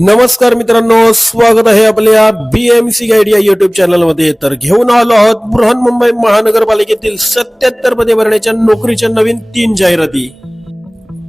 नमस्कार मित्रांनो स्वागत आहे आपल्या बीएमसी गाईड या युट्यूब चॅनलमध्ये. तर घेऊन आलो आहोत बृहन्मुंबई महानगरपालिकेतील सत्याहत्तर पदे भरण्याच्या नोकरीच्या नवीन तीन जाहिराती.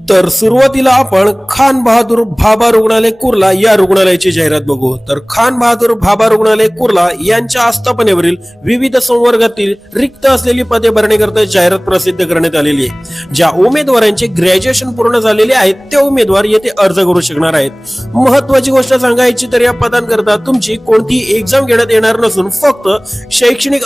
तर सुरुवातीला आपण खान बहादूर भाभा रुग्णालय कुर्ला या रुग्णालयाची जाहिरात बघू. तर खान बहादूर भाभा रुग्णालय कुर्ला यांच्या आस्थापनेवरील विविध संवर्गातील रिक्त असलेली पदे भरण्याकरता जाहिरात प्रसिद्ध करण्यात आलेली आहे. ज्या उमेदवारांचे ग्रॅज्युएशन पूर्ण झालेले आहेत ते उमेदवार येथे अर्ज करू शकणार आहेत. महत्वाची गोष्ट सांगायची तर या पदांकरता तुमची कोणतीही एक्झाम घेण्यात येणार नसून फक्त शैक्षणिक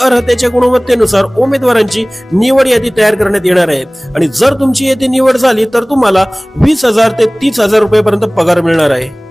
अर्हतेच्या गुणवत्तेनुसार उमेदवारांची निवड यादी तयार करण्यात येणार आहे. आणि जर तुमची येथे निवड झाली तर तुम्हाला वीस हजार ते तीस हजार रुपयेपर्यंत पगार मिळणार आहे.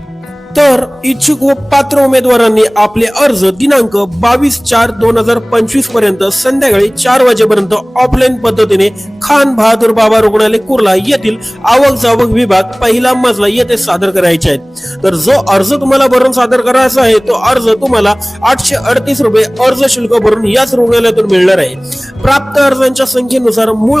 तर इच्छुक व पात्र उमेदवारांनी आपले अर्ज दिनांक बावीस चार दोन हजार पंचवीसपर्यंत संध्याकाळी चार वाजेपर्यंत ऑफलाईन पद्धतीने खान बहादूर बाबा रुग्णालय कुर्ला येथील आवक जावक विभाग पहिला मजला येथे सादर करायचे आहेत. तर जो अर्ज तुम्हाला भरून सादर करायचा आहे तो अर्ज तुम्हाला आठशे अडतीस रुपये अर्ज शुल्क भरून याच रुग्णालयातून मिळणार आहे. प्राप्त अर्जांच्या संख्येनुसार मूळ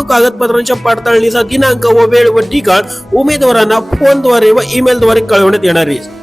कागदपत्रांच्या पडताळणीचा दिनांक व वेळ व ठिकाण उमेदवारांना फोनद्वारे व ईमेलद्वारे कळवण्यात येणार आहे.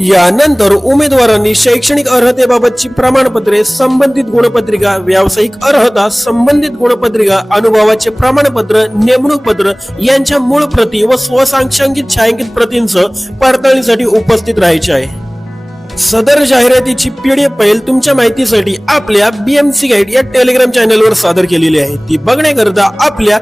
यानंतर उमेदवारांनी शैक्षणिक अर्हतेबाबतची प्रमाणपत्रे संबंधित गुणपत्रिका व्यावसायिक अर्हता संबंधित गुणपत्रिका अनुभवाचे प्रमाणपत्र नेमणूक पत्र यांच्या मूळ प्रती व स्वसांक्षांकित छायांकित प्रतींसह पडताळणीसाठी उपस्थित राहायचे आहे. सदर जाहिरातीची पीडीएफ फाईल तुमच्या माहितीसाठी आपल्या बीएमसी गाईड या टेलिग्राम चॅनलवर सादर केलेली आहे. ती बघण्याकरता आपल्या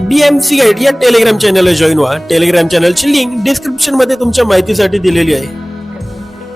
बीएमसी गाईड या टेलिग्राम चॅनलला जॉईन व्हा. टेलिग्राम चॅनलची लिंक डिस्क्रिप्शनमध्ये तुमच्या माहितीसाठी दिलेली आहे.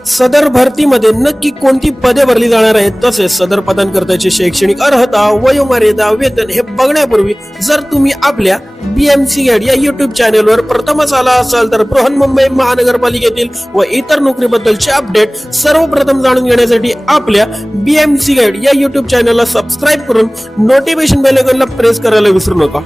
सदर भरतीमध्ये नक्की कोणती पदे भरली जाणार आहेत तसेच सदर पदांकरताची शैक्षणिक अर्हता वयोमर्यादा वेतन हे बघण्यापूर्वी जर तुम्ही आपल्या बीएमसी गाईड या युट्यूब चॅनेलवर प्रथमच आला असाल तर बृहन्मुंबई महानगरपालिकेतील व इतर नोकरीबद्दलचे अपडेट सर्वप्रथम जाणून घेण्यासाठी आपल्या बीएमसी गाईड या युट्यूब चॅनलला सबस्क्राईब करून नोटिफिकेशन बेल आयकॉनला प्रेस करायला विसरू नका.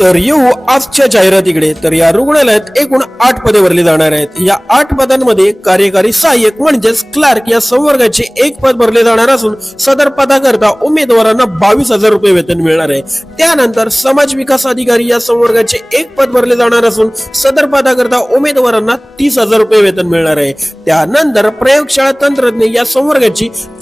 तर येऊ आजच्या जाहिरातीकडे तर या रुग्णालयात एकूण आठ पदे भरली जाणार आहेत. या आठ पदांमध्ये कार्यकारी सहाय्यक म्हणजेच क्लार्क या संवर्गाचे एक पद भरले जाणार असून सदर पदाकरता उमेदवारांना बावीस हजार रुपये वेतन मिळणार आहे. त्यानंतर समाज विकास अधिकारी या संवर्गाचे एक पद भरले जाणार असून सदर पदाकरता उमेदवारांना तीस हजार रुपये वेतन मिळणार आहे. त्यानंतर प्रयोगशाळा तंत्रज्ञ या संवर्गाची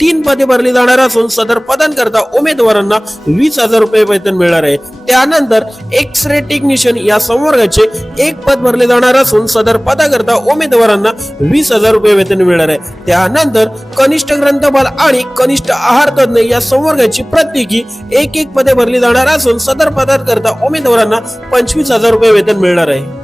तीन पदे भरली जाणार असून सदर पदांकरता उमेदवारांना वीस हजार रुपये वेतन मिळणार आहे. त्यानंतर एक्स रे टेक्निशियन या संवर्गाचे एक पद भरले जाणार असून सदर पदाकरता उमेदवारांना वीस हजार रुपये वेतन मिळणार आहे. त्यानंतर कनिष्ठ ग्रंथपाल आणि कनिष्ठ आहार तज्ञ या संवर्गाची प्रत्येकी एक एक पदे भरली जाणार असून सदर पदाकरता उमेदवारांना पंचवीस हजार रुपये वेतन मिळणार आहे.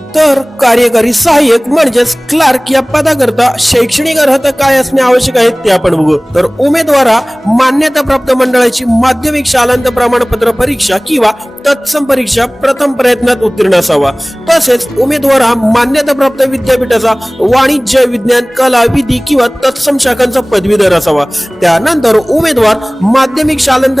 तर कार्यकारी सहाय्यक म्हणजेच क्लार्क या पदाकरता शैक्षणिक अर्हता काय असणे आवश्यक आहे ते आपण बघू. तर उमेदवारा मान्यता प्राप्त मंडळाची माध्यमिक शालांत प्रमाणपत्र परीक्षा किंवा तत्सम परीक्षा प्रथम प्रयत्नात उत्तीर्ण असावा. तसेच उमेदवार हा मान्यता प्राप्त विद्यापीठाचा वाणिज्य विज्ञान कला विधी किंवा तत्सम शाखांचा पदवीधर असावा. त्यानंतर उमेदवार माध्यमिक शालांत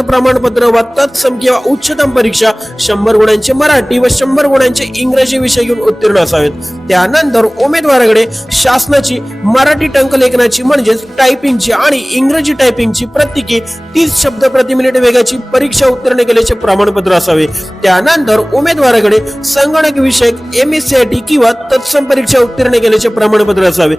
प्रमाणपत्र वा तत्सम किंवा उच्चतम परीक्षा शंभर गुणांचे मराठी व शंभर गुणांचे इंग्रजी विषय घेऊन उत्तीर्ण असावेत. त्यानंतर उमेदवाराकडे शासनाची मराठी टंकलेखनाची म्हणजेच टायपिंगची आणि इंग्रजी टायपिंगची प्रत्येकी तीस शब्द प्रति मिनिट वेगाची परीक्षा उत्तीर्ण केल्याचे प्रमाणपत्र असावे. त्यानंतर उमेदवाराकडे संगणक विषयक M S C I T किंवा तत्सम परीक्षा उत्तीर्ण केल्याचे प्रमाणपत्र असावे.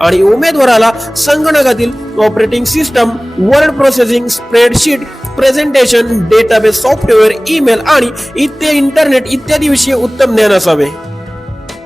आणि उमेदवाराला संगणकातील operating system word processing spreadsheet presentation database software email आणि इत्यादी इंटरनेट इत्यादी विषयी उत्तम ज्ञान असावे.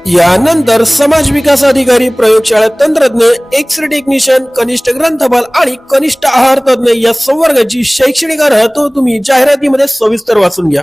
यानंतर समाज विकास अधिकारी प्रयोगशाळा तंत्रज्ञ एक्स रे टेक्निशियन कनिष्ठ ग्रंथपाल आणि कनिष्ठ आहार तज्ञ या संवर्गाची शैक्षणिक अर्हता तुम्ही जाहिरातीमध्ये सविस्तर वाचून घ्या.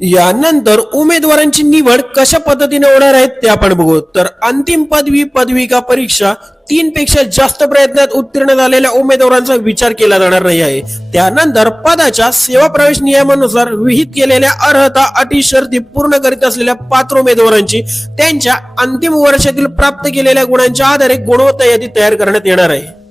यानंतर उमेदवारांची निवड कशा पद्धतीने होणार आहे ते आपण बघू. तर अंतिम पदवी पदविका परीक्षा तीन पेक्षा जास्त प्रयत्नात उत्तीर्ण झालेल्या उमेदवारांचा विचार केला जाणार नाही आहे. त्यानंतर पदाच्या सेवा प्रवेश नियमानुसार विहित केलेल्या अर्हता अटी शर्ती पूर्ण करीत असलेल्या पात्र उमेदवारांची त्यांच्या अंतिम वर्षातील प्राप्त केलेल्या गुणांच्या आधारे गुणवत्ता यादी तयार करण्यात येणार आहे.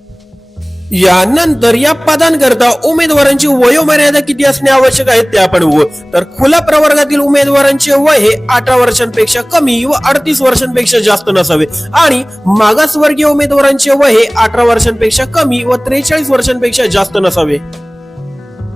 यानंतर या पदांकरता उमेदवारांची वयोमर्यादा किती असणे आवश्यक आहे ते आपण बघू. तर खुल्या प्रवर्गातील उमेदवारांचे वय हे अठरा वर्षांपेक्षा कमी व अडतीस वर्षांपेक्षा जास्त नसावे. आणि मागासवर्गीय उमेदवारांचे वय हे अठरा वर्षांपेक्षा कमी व त्रेचाळीस वर्षांपेक्षा जास्त नसावे.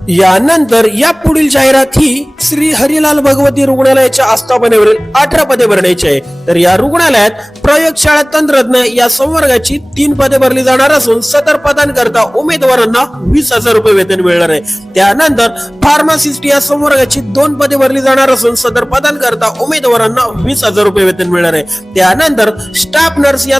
यानंतर या पुढील जाहिरात ही श्री हरिलाल भगवती रुग्णालयाच्या आस्थापनेवरील अठरा पदे भरण्याची आहे. तर या रुग्णालयात प्रयोगशाळा तंत्रज्ञ या संवर्गाची तीन पदे भरली जाणार असून सतर पदांकरता उमेदवारांना वीस हजार रुपये वेतन मिळणार आहे. त्यानंतर फार्मासिस्ट या संवर्गाची दोन पदे भरली जाणार असून सदर पदांकरता उमेदवारांना वीस हजार रुपये वेतन मिळणार आहे. त्यानंतर स्टाफ नर्स या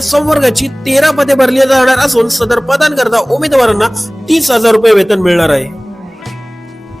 संवर्गाची तेरा पदे भरली जाणार असून सदर पदांकरता उमेदवारांना तीस हजार रुपये वेतन मिळणार आहे.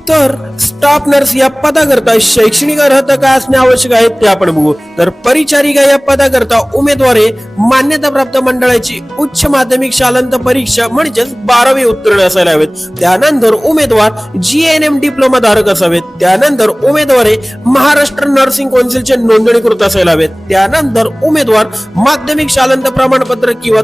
तर स्टाफ नर्स या पदाकरता शैक्षणिक अर्हता काय असणे आवश्यक आहे ते आपण बघू. तर परिचारिका या पदाकरता उमेदवारे मान्यता मान्यताप्राप्त मंडळाची उच्च माध्यमिक शालांत परीक्षा म्हणजेच बारावी उत्तीर्ण असायला हवेत. त्यानंतर उमेदवार जी एन एम डिप्लोमा धारक असावेत. त्यानंतर उमेदवारे महाराष्ट्र नर्सिंग कौन्सिलचे नोंदणीकृत असायला हवेत. त्यानंतर उमेदवार माध्यमिक शालांत प्रमाणपत्र किंवा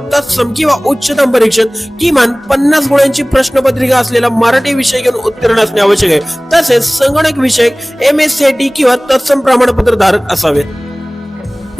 तत्सम किंवा उच्चतम परीक्षेत किमान पन्नास गुणांची प्रश्नपत्रिका असलेला मराठी विषय घेऊन उत्तीर्ण असणे आवश्यक आहे. तसेच संगणक विषयक एम एस सी टी किंवा तत्सम प्रमाणपत्र धारक असावेत.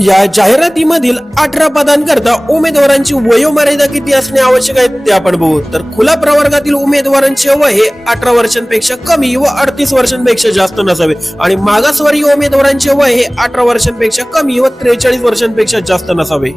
या जाहिरातीमधील अठरा पदांकरता उमेदवारांची वयोमर्यादा किती असणे आवश्यक आहे ते आपण बघू. तर खुला प्रवर्गातील उमेदवारांचे वय हे अठरा वर्षांपेक्षा कमी व अडतीस वर्षांपेक्षा जास्त नसावे. आणि मागासवर्गीय उमेदवारांचे वय हे अठरा वर्षांपेक्षा कमी व त्रेचाळीस वर्षांपेक्षा जास्त नसावे.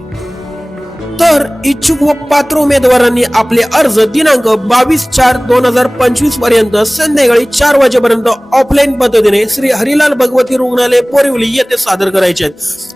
तर इच्छुक व पात्र उमेदवारांनी आपले अर्ज दिनांक बावीस चार दोन हजार पंचवीसपर्यंत संध्याकाळी चार वाजेपर्यंत ऑफलाईन पद्धतीने श्री हरिलाल भगवती रुग्णालय पोरिवली येथे सादर करायचे आहेत.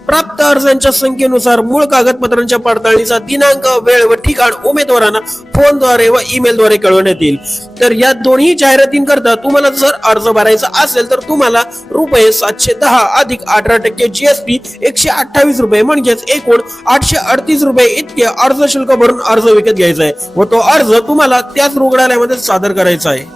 प्राप्त अर्जांच्या संख्येनुसार मूळ कागदपत्रांच्या पडताळणीचा दिनांक वेळ व ठिकाण उमेदवारांना फोनद्वारे व ईमेलद्वारे कळवण्यात येईल. तर या दोन्ही जाहिरातींकरता तुम्हाला जर अर्ज भरायचा असेल तर तुम्हाला रुपये सातशे दहा अधिक अठरा टक्के जीएसटी एकशे अठ्ठावीस रुपये म्हणजेच एकूण आठशे अडतीस रुपये इतके अर्ज शुल्क भरून अर्ज विकत घ्यायचा आहे व तो अर्ज तुम्हाला त्याच रुग्णालयामध्ये सादर करायचा आहे.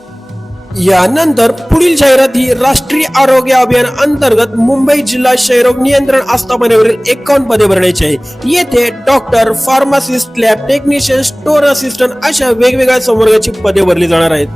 यानंतर पुढील जाहिरात ही राष्ट्रीय आरोग्य अभियान अंतर्गत मुंबई जिल्हा क्षयरोग नियंत्रण आस्थापनेवरील एकावन्न पदे भरण्याची आहे. येथे doctor pharmacist lab technician store assistant अशा वेगवेगळ्या संवर्गाची पदे भरली जाणार आहेत.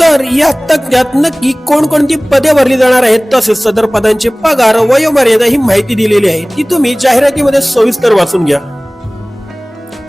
तर या तज्ञात नक्की कोणकोणती पदे भरली जाणार आहेत तसेच सदर पदांचे पगार वयोमर्यादा ही माहिती दिलेली आहे. ती तुम्ही जाहिरातीमध्ये सविस्तर वाचून घ्या.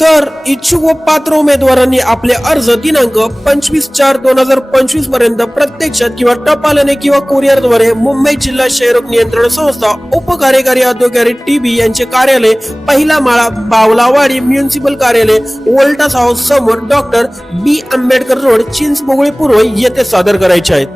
तर इच्छुक व पात्र उमेदवारांनी आपले अर्ज दिनांक पंचवीस चार दोन हजार पंचवीसपर्यंत प्रत्यक्षात किंवा टपालाने किंवा कुरिअरद्वारे मुंबई जिल्हा क्षयरोग नियंत्रण संस्था उपकार्यकारी अधिकारी टीबी यांचे कार्यालय पहिला माळा बावलावाडी म्युनिसिपल कार्यालय वोल्टास हाऊस समोर doctor B. Ambedkar road Chinchbogli पूर्व येथे सादर करायचे आहेत.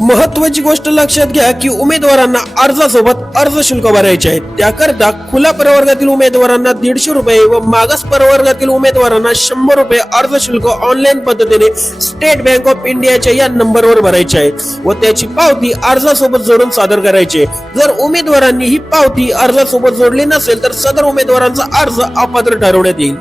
महत्वाची गोष्ट लक्षात घ्या की उमेदवारांना अर्जासोबत अर्ज शुल्क भरायचे आहे त्याकरता खुल्या प्रवर्गातील उमेदवारांना दीडशे रुपये व मागास प्रवर्गातील उमेदवारांना शंभर रुपये अर्ज शुल्क ऑनलाईन पद्धतीने स्टेट बँक ऑफ इंडियाच्या या नंबरवर भरायचे आहे व त्याची पावती अर्जासोबत जोडून सादर करायची. आहे. जर उमेदवारांनी ही पावती अर्जासोबत जोडली नसेल तर सदर उमेदवारांचा अर्ज अपात्र ठरवण्यात येईल.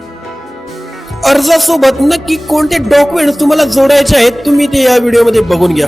अर्जासोबत नक्की कोणते डॉक्युमेंट तुम्हाला जोडायचे आहेत तुम्ही ते या व्हिडिओमध्ये बघून घ्या.